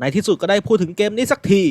ในที่สุดก็ได้พูดถึงเกมนี้สักที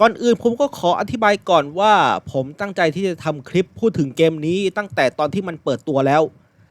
ก่อนอื่นผมก็ขออธิบายก่อนว่า ผมตั้งใจที่จะทำคลิปพูดถึงเกมนี้ตั้งแต่ตอนที่มันเปิดตัวแล้ว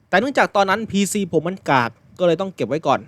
แต่เนื่องจากตอนนั้น PC ผมมันกากก็เลยต้องเก็บไว้ก่อน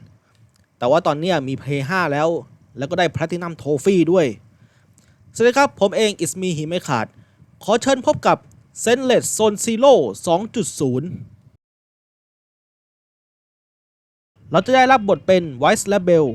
แต่ว่าตอนนี้มี Play 5 แล้ว แล้วก็ได้ Platinum Trophy ด้วย สวัสดีครับ ผมเองอิสมีหิไม่ขาด ขอเชิญพบกับ s e n l e s Zone Zero 2.0เราจะได้รับบทเป็น Vice Rebel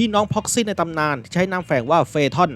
พี่น้องพ็อกซี่ในตำนานที่ใช้นามแฝงว่าเฟทอน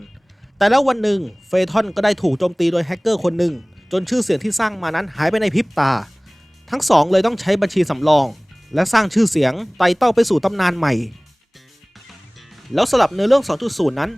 แต่แล้ววันหนึ่งเฟทอนก็ได้ถูกโจมตีโดยแฮกเกอร์คนหนึ่ง จนชื่อเสียงที่สร้างมานั้นหายไปในพริบตา ทั้งสองเลยต้องใช้บัญชีสำรอง และสร้างชื่อเสียงไต่เต้าไปสู่ตำนานใหม่ แล้วสลับเนื้อเรื่อง 2.0 นั้น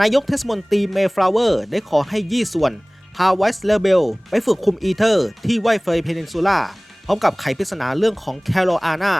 นายกเทศมนตรีเมฟลาเวอร์ได้ขอให้ยี่ส่วนพาไวส์เลเบลไปฝึกคุมอีเทอร์ที่ไวเฟยเพนินซูล่าพร้อมกับไขปริศนาเรื่องของแคโรอาน่า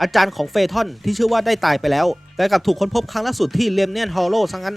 อาจารย์ของเฟทอนที่เชื่อว่าได้ตายไปแล้ว แต่กลับถูกค้นพบครั้งล่าสุดที่เลมเนียนฮอลโลซะงั้น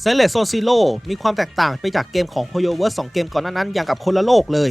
เซเลโซซิโลมีความแตกต่างไปจากเกมของ h o y o v e r s e 2เกมก่อนหน้านั้นอย่างกับคนละโลกเลย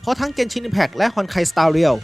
เพราะทั้งเกนชิน Impact และ Honkai Star Rail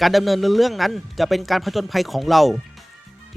การดำเนินเรื่องนั้นจะเป็นการผจญภัยของเรา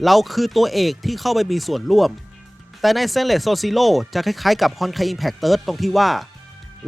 เราคือตัวเอกที่เข้าไปมีส่วนร่วม แต่ในเซเลสโซซิโลจะคล้ายๆกับ Honkai Impact Third ตรงที่ว่า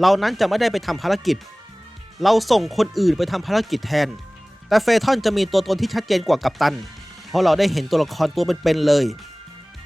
เรานั้นจะไม่ได้ไปทำภารกิจ เราส่งคนอื่นไปทำภารกิจแทน แต่เฟทอนจะมีตัวตนที่ชัดเจนกว่ากัปตัน เพราะเราได้เห็นตัวละครตัวเป็นๆเลย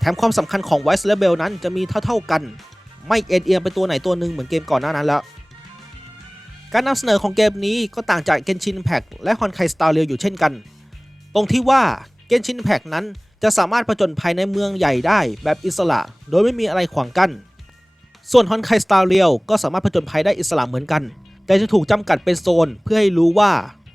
แถมความสำคัญของไวส์เละเบลนั้นจะมีเท่าๆกัน ไม่เอ็นเอียงไปตัวไหนตัวหนึ่งเหมือนเกมก่อนหน้านั้นแล้ว การนำเสนอของเกมนี้ก็ต่างจาก Genshin Impact และ Honkai Star Rail อยู่เช่นกัน ตรงที่ว่า Genshin Impact นั้นจะสามารถผจญภัยในเมืองใหญ่ได้แบบอิสระ โดยไม่มีอะไรขวางกัน้น ส่วน Honkai Star Rail ก็สามารถผจญภัยได้อิสระเหมือนกัน แต่จะถูกจำกัดเป็นโซนเพื่อให้รู้ว่า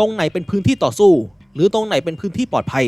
ตรงไหนเป็นพื้นที่ต่อสู้ หรือตรงไหนเป็นพื้นที่ปลอดภัย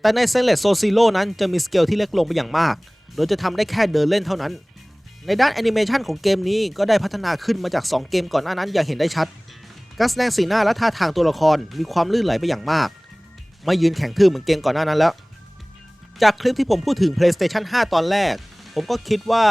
แต่ใน s e n l e s Zone Zero นั้นจะมีสเกลที่เล็กลงไปอย่างมาก โดยจะทำได้แค่เดินเล่นเท่านั้น ในด้านแอนิเมชันของเกมนี้ก็ได้พัฒนาขึ้นมาจาก 2 เกมก่อนหน้านั้นอย่างเห็นได้ชัดการแสดงสีหน้าและท่าทางตัวละครมีความลื่นไหลไปอย่างมาก ไม่ยืนแข็งทื่อเหมือนเกมก่อนหน้านั้นแล้ว จากคลิปที่ผมพูดถึง PlayStation 5 ตอนแรก ผมก็คิดว่า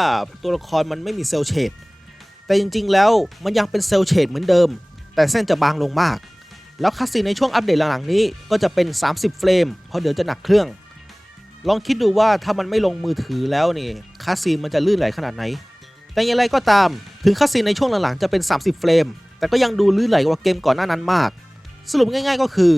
ตัวละครมันไม่มีเซลเชดแต่จริงๆแล้วมันยังเป็นเซลเชดเหมือนเดิม แต่เส้นจะบางลงมาก แล้วคัสซีนในช่วงอัปเดตหลังๆนี้ก็จะเป็น 30 เฟรม เพราะเดี๋ยวจะหนักเครื่อง ลองคิดดูว่าถ้ามันไม่ลงมือถือแล้วนี่คัสซีนมันจะลื่นไหลขนาดไหน แต่อย่างไรก็ตามถึงคัสซีนในช่วงหลังๆจะเป็น 30 เฟรม แต่ก็ยังดูลื่นไหลกว่าเกมก่อนหน้านั้นมาก สรุปง่ายๆก็คือ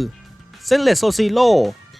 เซนเลสโซซิโล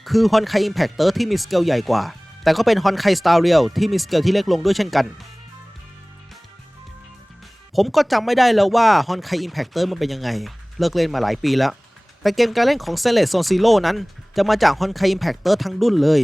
คือ Honkai Impact ที่มีสเกลใหญ่กว่า แต่ก็เป็น Honkai Star Rail ที่มีสเกลที่เล็กลงด้วยเช่นกัน ผมก็จำไม่ได้แล้วว่า Honkai Impact มันเป็นยังไง เลิกเล่นมาหลายปีแล้ว แต่เกมการเล่นของ s e n l e s Zone Zero นั้น จะมาจาก Honkai Impact ทั้งดุนเลย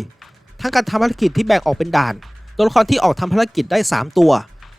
ทั้งการทำภารกิจที่แบ่งออกเป็นด่าน ตัวละครที่ออกทำภารกิจได้ 3 ตัว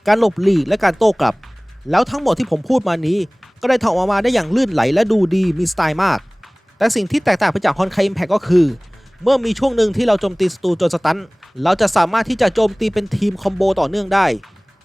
การหลบหลีกและการโต้กลับ แล้วทั้งหมดที่ผมพูดมานี้ ก็ได้ทำออกมาได้อย่างลื่นไหลและดูดีมีสไตล์มาก แต่สิ่งที่แตกต่างไปจาก Honkai Impact ก็คือ เมื่อมีช่วงหนึ่งที่เราโจมตีศัตรูจนสตันเราจะสามารถที่จะโจมตีเป็นทีมคอมโบต่อเนื่องได้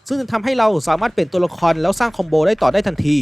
ซึ่งจะทำให้เราสามารถเปลี่ยนตัวละครแล้วสร้างคอมโบได้ต่อได้ทันที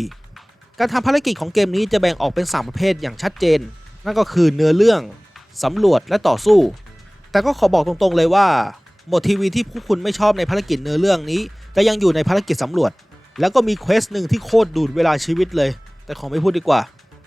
การทำภารกิจของเกมนี้จะแบ่งออกเป็น 3 ประเภทอย่างชัดเจน นั่นก็คือเนื้อเรื่อง สำรวจและต่อสู้ แต่ก็ขอบอกตรงๆเลยว่าโหมดทีวีที่ผู้คุณไม่ชอบในภารกิจเนื้อเรื่องนี้ จะยังอยู่ในภารกิจสำรวจ แล้วก็มีเควสหนึ่งที่โคตรดูดเวลาชีวิตเลย แต่ขอไม่พูดดีกว่า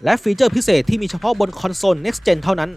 และฟีเจอร์พิเศษที่มีเฉพาะบนคอนโซล next gen เท่านั้น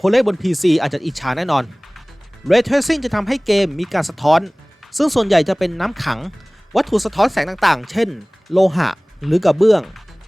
คนเล่นบน PC อาจจะอิจฉาแน่นอน Ray Tracing จะทำให้เกมมีการสะท้อน ซึ่งส่วนใหญ่จะเป็นน้ำขัง วัตถุสะท้อนแสงต่างๆ เช่น โลหะ หรือกระเบื้อง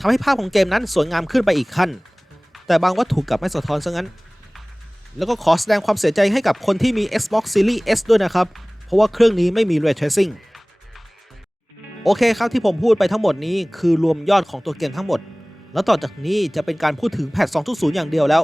ทำให้ภาพของเกมนั้นสวยงามขึ้นไปอีกขั้น แต่บางวัตถุกลับไม่สะท้อนซะงั้น แล้วก็ขอแสดงความเสียใจให้กับคนที่มี Xbox Series S ด้วยนะครับ เพราะว่าเครื่องนี้ไม่มี Ray Tracing โอเคครับที่ผมพูดไปทั้งหมดนี้คือรวมยอดของตัวเกมทั้งหมด แล้วต่อจากนี้จะเป็นการพูดถึงแพท 2.0 อย่างเดียวแล้ว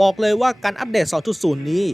บอกเลยว่าการอัปเดต 2.0 นี้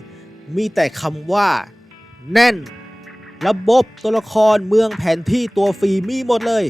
มีแต่คำว่า แน่น ระบบตัวละครเมืองแผนที่ตัวฟรีมีหมดเลย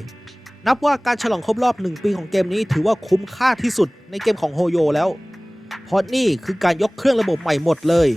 นับว่าการฉลองครบรอบ 1 ปีของเกมนี้ถือว่าคุ้มค่าที่สุดในเกมของโฮโยแล้ว เพราะนี่คือการยกเครื่องระบบใหม่หมดเลย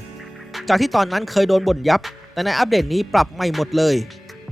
จากที่ตอนนั้นเคยโดนบ่นยับ แต่ในอัปเดตนี้ปรับใหม่หมดเลย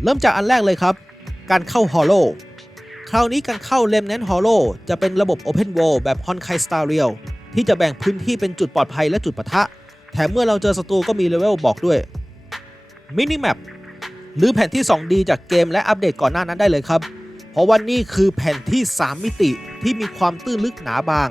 เริ่มจากอันแรกเลยครับ การเข้าฮอลโลคราวนี้การเข้าเลมเนนฮอลโลจะเป็นระบบ Open World แบบ Honkai Star Rail ที่จะแบ่งพื้นที่เป็นจุดปลอดภัยและจุดปะทะ แถมเมื่อเราเจอศัตรูก็มีเลเวลบอกด้วยมินิแมปหรือแผนที่ 2D จากเกมและอัปเดตก่อนหน้านั้นได้เลยครับ เพราะว่านี่คือแผ่นที่ 3 มิติที่มีความตื้นลึกหนาบาง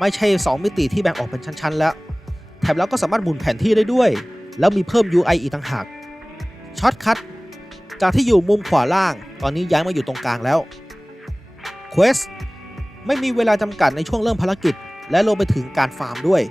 ไม่ใช่ 2 มิติที่แบ่งออกเป็นชั้นๆแล้ว แถมแล้วก็สามารถหมุนแผนที่ได้ด้วย แล้วมีเพิ่ม UI อีกต่างหากช็อตคัทจากที่อยู่มุมขวาล่าง ตอนนี้ย้ายมาอยู่ตรงกลางแล้ว Quest ไม่มีเวลาจำกัดในช่วงเริ่มภารกิจ และรวมไปถึงการฟาร์มด้วย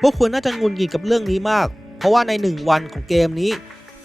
พวกคุณน่าจะงุนงิดกับเรื่องนี้มาก เพราะว่าใน 1 วันของเกมนี้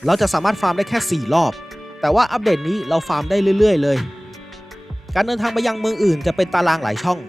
เราจะสามารถฟาร์มได้แค่ 4 รอบ แต่ว่าอัปเดตนี้เราฟาร์มได้เรื่อย ๆ เลย การเดินทางไปยังเมืองอื่นจะเป็นตารางหลายช่อง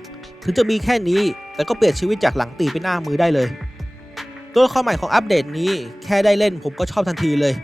ถึงจะมีแค่นี้ แต่ก็เปลี่ยนชีวิตจากหลังตีไปหน้ามือได้เลย ตัวละครใหม่ของอัปเดตนี้แค่ได้เล่นผมก็ชอบทันทีเลย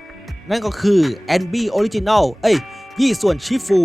นั่นก็คือ n b Original เอ้ย ยี่ส่วนชิฟู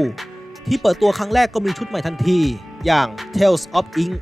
ที่เปิดตัวครั้งแรกก็มีชุดใหม่ทันที อย่าง Tales of Ink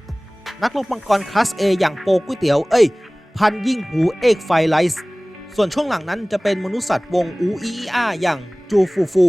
นักลงมังกรคลาส A อย่างโปก๋วยเตี๋ยว เอ้ย พันยิ่งหูเอกไฟไลท์ส่วนช่วงหลังนั้นจะเป็นมนุษย์สัตว์วงอูอีอีอาอย่างจูฟูฟู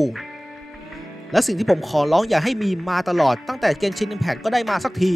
และสิ่งที่ผมขอร้องอย่าให้มีมาตลอดตั้งแต่เกนชินอิมแพก็ได้มาสักที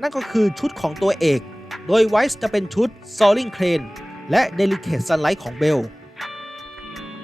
นั่นก็คือชุดของตัวเอก โดยไวส์จะเป็นชุด Soaring Crane และ Delicate Sunlight ของเบล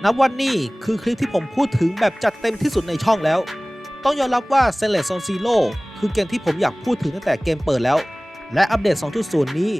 นับวันนี้คือคลิปที่ผมพูดถึงแบบจัดเต็มที่สุดในช่องแล้ว ต้องยอมรับว่า s e l e c t Zone Zero คือเกมที่ผมอยากพูดถึงตั้งแต่เกมเปิดแล้ว และอัปเดต 2.0 นี้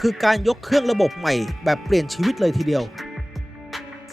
คือการยกเครื่องระบบใหม่แบบเปลี่ยนชีวิตเลยทีเดียว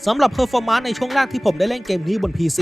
สำหรับ Performance ในช่วงแรกที่ผมได้เล่นเกมนี้บน PC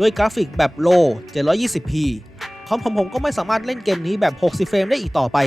ด้วยกราฟิกแบบ Low 720p คอมผมผมก็ไม่สามารถเล่นเกมนี้แบบ 60 เฟรมได้อีกต่อไป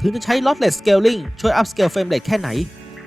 ถึงจะใช้ Lossless Scaling ช่วย upscale frame rate แค่ไหน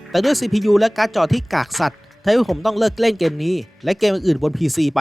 แต่ด้วย CPU และการ์ดจอที่กากสัตว์ทำให้ผมต้องเลิกเล่นเกมนี้ และเกมอื่นบน PC ไป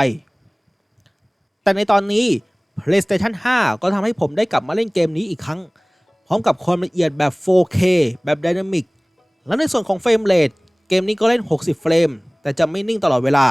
แต่ในตอนนี้ PlayStation 5 ก็ทำให้ผมได้กลับมาเล่นเกมนี้อีกครั้ง พร้อมกับความละเอียดแบบ 4K แบบ Dynamic และในส่วนของเฟรมเรทเกมนี้ก็เล่น 60 เฟรม แต่จะไม่นิ่งตลอดเวลา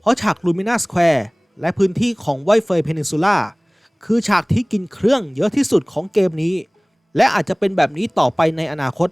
เพราะฉาก Lumina Square และพื้นที่ของไวเฟยเพนินซูล่าคือฉากที่กินเครื่องเยอะที่สุดของเกมนี้ และอาจจะเป็นแบบนี้ต่อไปในอนาคต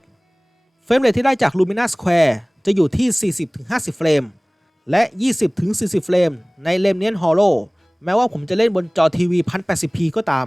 เฟรมเรทที่ได้จาก Lumina Square จะอยู่ที่ 40-50 เฟรม และ 20-40 เฟรม ในเลมเนียนฮอลโลแม้ว่าผมจะเล่นบนจอทีวี 1080p ก็ตาม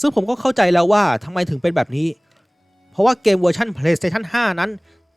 ซึ่งผมก็เข้าใจแล้วว่าทำไมถึงเป็นแบบนี้ เพราะว่าเกมเวอร์ชัน PlayStation 5 นั้น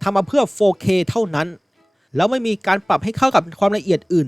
ทำมาเพื่อ 4K เท่านั้น แล้วไม่มีการปรับให้เข้ากับความละเอียดอื่น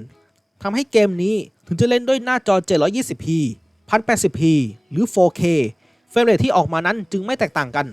ทำให้เกมนี้ถึงจะเล่นด้วยหน้าจอ 720p 1080p หรือ 4K เฟรมเรทที่ออกมานั้นจึงไม่แตกต่างกัน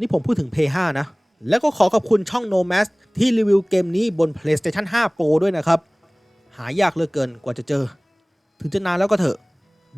นี่ผมพูดถึง p 5นะ แล้วก็ขอขอบคุณช่อง Nomads ที่รีวิวเกมนี้บน PlayStation 5 Pro ด้วยนะครับ หายากเหลือเกินกว่าจะเจอ ถึงจะนานแล้วก็เถอะ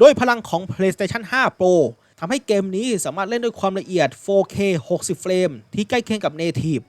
ด้วยพลังของ PlayStation 5 Pro ทำให้เกมนี้สามารถเล่นด้วยความละเอียด 4K 60 เฟรมที่ใกล้เคียงกับ Native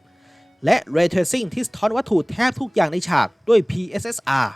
และ Ray Tracing ที่สะท้อนวัตถุแทบทุกอย่างในฉากด้วย PSSR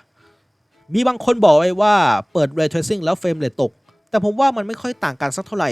มีบางคนบอกไว้ว่าเปิด Ray Tracing แล้วเฟรมเรทตก แต่ผมว่ามันไม่ค่อยต่างกันสักเท่าไหร่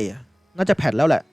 น่าจะแพทแล้วแหละ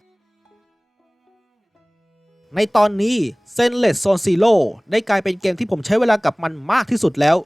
ในตอนนี้ s e n l e s s Zone Zero ได้กลายเป็นเกมที่ผมใช้เวลากับมันมากที่สุดแล้ว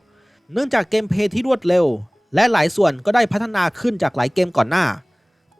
เนื่องจากเกมเพลย์ที่รวดเร็ว และหลายส่วนก็ได้พัฒนาขึ้นจากหลายเกมก่อนหน้า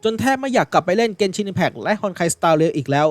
จนแทบไม่อยากกลับไปเล่นเกมชิน Impact และ Honkai Star Rail อีกแล้ว